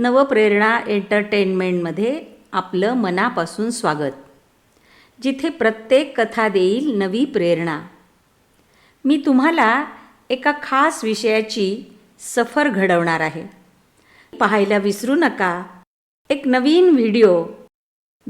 नवप्रेरणा एंटरटेनमेंटमध्ये आपलं मनापासून स्वागत. जिथे प्रत्येक कथा देईल नवी प्रेरणा. मी तुम्हाला एका खास विषयाची सफर घडवणार आहे. पाहायला विसरू नका. एक नवीन व्हिडिओ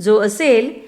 जो असेल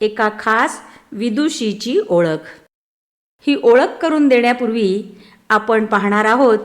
एका खास विदुषीची ओळख. ही ओळख करून देण्यापूर्वी आपण पाहणार आहोत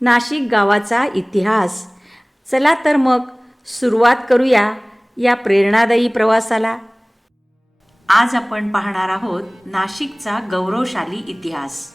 नाशिक गावाचा इतिहास. चला तर मग सुरुवात करूया या प्रेरणादायी प्रवासाला. आज आपण पाहणार आहोत नाशिकचा गौरवशाली इतिहास.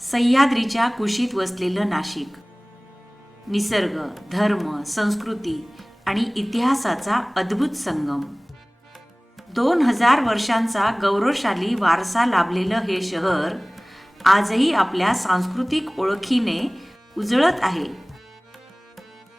सह्याद्रीच्या कुशीत वसलेलं नाशिक. निसर्ग धर्म संस्कृती आणि इतिहासाचा अद्भुत संगम. दोन हजार वर्षांचा गौरवशाली वारसा लाभलेलं हे शहर आजही आपल्या सांस्कृतिक ओळखीने उजळत आहे.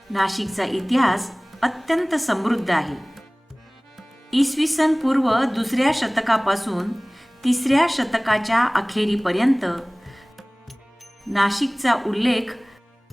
नाशिकचा इतिहास अत्यंत समृद्ध आहे. इसवी सन पूर्व दुसऱ्या शतकापासून तिसऱ्या शतकाच्या अखेरीपर्यंत नाशिकचा उल्लेख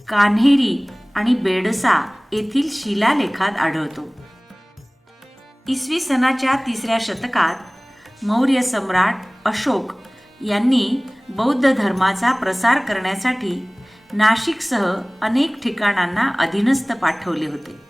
कान्हेरी आणि बेडसा येथील शिलालेखात आढळतो. इसवी सनाच्या तिसऱ्या शतकात मौर्य सम्राट अशोक यांनी बौद्ध धर्माचा प्रसार करण्यासाठी नाशिकसह अनेक ठिकाणांना अधीनस्थ पाठवले होते.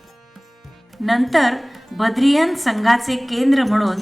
नंतर बद्रियन संघाचे केंद्र म्हणून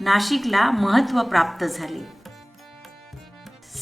नाशिकला महत्त्व प्राप्त झाले.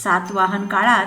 सातवाहन काळात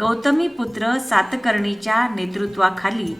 गौतमी पुत्र सातकर्णीच्या नेतृत्वाखाली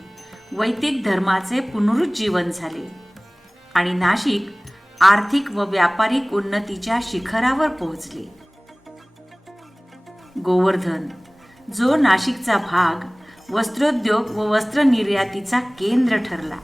वैदिक धर्माचे पुनरुज्जीवन झाले आणि नाशिक आर्थिक व व्यापारिक उन्नतीच्या शिखरावर पोहोचले. गोवर्धन जो नाशिकचा भाग वस्त्रोद्योग व वस्त्र निर्यातीचा केंद्र ठरला.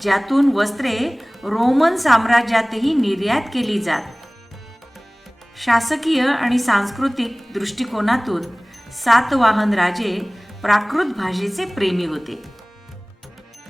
ज्यातून वस्त्रे रोमन साम्राज्यातही निर्यात केली जात. शासकीय आणि सांस्कृतिक दृष्टिकोनातून सातवाहन राजे प्राकृत भाषेचे प्रेमी होते.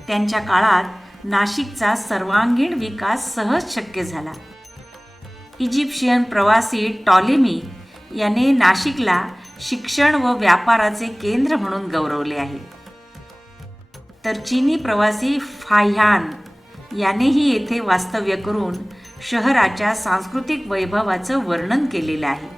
त्यांच्या काळात नाशिकचा सर्वांगीण विकास सहज शक्य झाला. इजिप्शियन प्रवासी टॉलेमी याने नाशिकला शिक्षण व व्यापाराचे केंद्र म्हणून गौरवले आहे. तर चीनी प्रवासी फाह्यान यानेही येथे वास्तव्य करून शहराच्या सांस्कृतिक वैभवाचं वर्णन केलेलं आहे.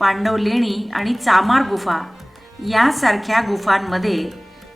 पांडव लेणी आणि चामार गुफा यासारख्या गुफांमध्ये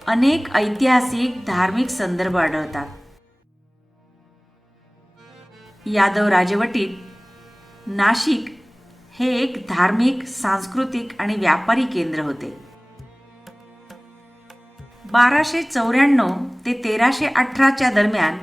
अनेक ऐतिहासिक धार्मिक संदर्भ आढळतात. यादव राजवटीत नाशिक हे एक धार्मिक सांस्कृतिक आणि व्यापारी केंद्र होते. बाराशे चौऱ्याण्णव ते तेराशे अठराच्या दरम्यान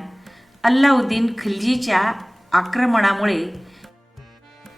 अल्लाउद्दीन खिलजीच्या आक्रमणामुळे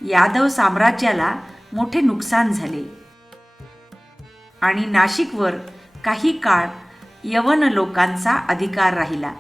यादव साम्राज्याला मोठे नुकसान झाले. आणि नाशिकवर काही काळ यवन लोकांचा अधिकार राहिला.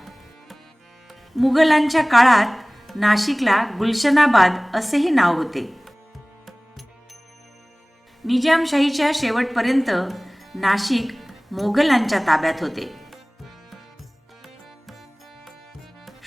मुघलांच्या काळात नाशिकला गुलशनाबाद असेही नाव होते. निजामशाहीच्या शेवटपर्यंत नाशिक मोगलांच्या ताब्यात होते.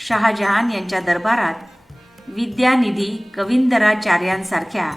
शहाजहान यांच्या दरबारात विद्यानिधी कविंदराचार्यांसारख्या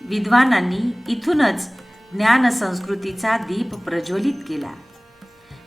विद्वानांनी इथूनच ज्ञान संस्कृतीचा दीप प्रज्वलित केला.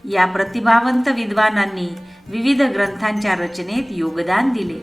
या प्रतिभावंत विद्वानांनी विविध ग्रंथांच्या रचनेत योगदान दिले.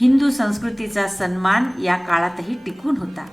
हिंदू संस्कृतीचा सन्मान या काळातही टिकून होता.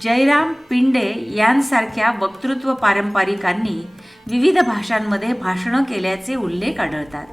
जयराम पिंडे यांसारख्या वक्तृत्व पारंपरिकांनी विविध भाषांमध्ये भाषणं केल्याचे उल्लेख आढळतात.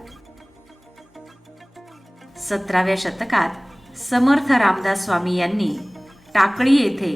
सतराव्या शतकात समर्थ रामदास स्वामी यांनी टाकळी येथे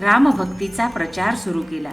रामभक्तीचा प्रचार सुरू केला.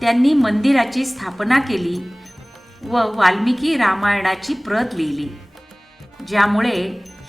त्यांनी मंदिराची स्थापना केली व वाल्मिकी रामायणाची प्रत लिहिली ज्यामुळे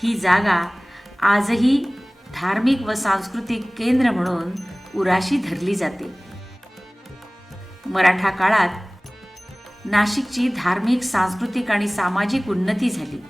ही जागा आजही धार्मिक व सांस्कृतिक केंद्र म्हणून उराशी धरली जाते. मराठा काळात नाशिकची धार्मिक सांस्कृतिक आणि सामाजिक उन्नती झाली.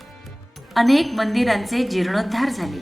अनेक मंदिरांचे जीर्णोद्धार झाले.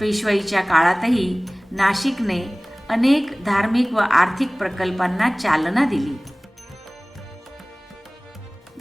पेशवाईच्या काळातही नाशिकने अनेक धार्मिक व आर्थिक प्रकल्पांना चालना दिली.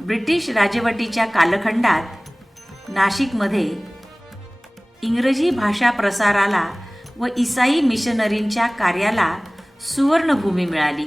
ब्रिटिश राजवटीच्या कालखंडात नाशिकमध्ये इंग्रजी भाषा प्रसाराला व इसाई मिशनरींच्या कार्याला सुवर्णभूमी मिळाली.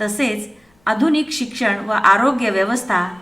तसेच आधुनिक शिक्षण व आरोग्य व्यवस्था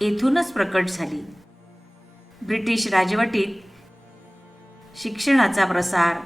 येथूनच प्रकट झाली. ब्रिटिश राजवटीत शिक्षणाचा प्रसार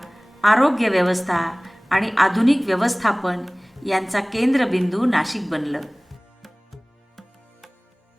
आरोग्य व्यवस्था आणि आधुनिक व्यवस्थापन यांचा केंद्रबिंदू नाशिक बनलं.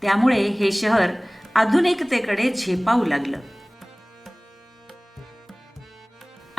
त्यामुळे हे शहर आधुनिकतेकडे झेपावू लागलं.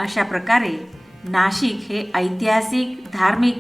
अशा प्रकारे नाशिक हे ऐतिहासिक धार्मिक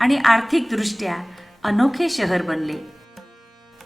आणि आर्थिकदृष्ट्या अनोखे शहर बनले.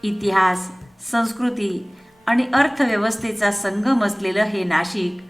इतिहास संस्कृती आणि अर्थव्यवस्थेचा संगम असलेलं हे नाशिक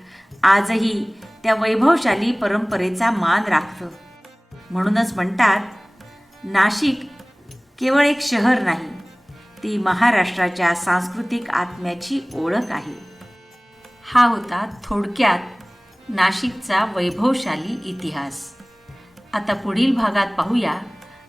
आजही त्या वैभवशाली परंपरेचा मान राखतं. म्हणूनच म्हणतात नाशिक केवळ एक शहर नाही ती महाराष्ट्राच्या सांस्कृतिक आत्म्याची ओळख आहे. हा होता थोडक्यात नाशिकचा वैभवशाली इतिहास. आता पुढील भागात पाहूया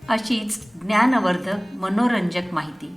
अशीच ज्ञानवर्धक मनोरंजक माहिती.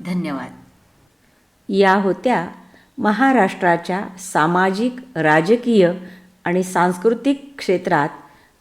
धन्यवाद. या होत्या महाराष्ट्राच्या सामाजिक राजकीय आणि सांस्कृतिक क्षेत्रात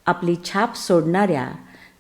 आपली छाप सोडणाऱ्या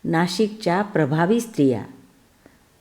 नाशिकच्या प्रभावी स्त्रिया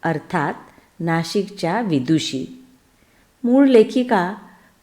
अर्थात नाशिकच्या विदुषी. मूळ लेखिका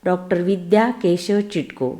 डॉक्टर विद्या केशव चिटको.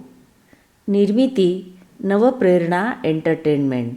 निर्मिती नवप्रेरणा एंटरटेनमेंट.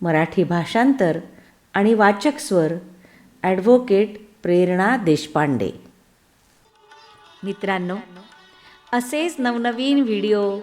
मराठी भाषांतर आणि वाचक स्वर ॲडव्होकेट प्रेरणा देशपांडे. मित्रांनो असेच नवनवीन व्हिडिओ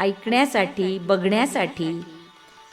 ऐकण्यासाठी बघण्यासाठी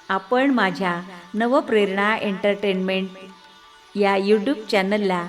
आपण माझ्या नवप्रेरणा एंटरटेनमेंट या यूट्यूब चॅनलला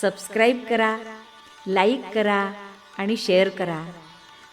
सबस्क्राईब करा लाईक करा आणि शेअर करा.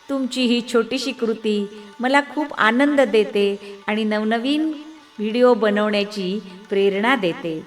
तुमची ही छोटीशी कृती मला खूप आनंद देते आणि नवनवीन व्हिडिओ बनवण्याची प्रेरणा देते.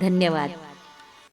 धन्यवाद.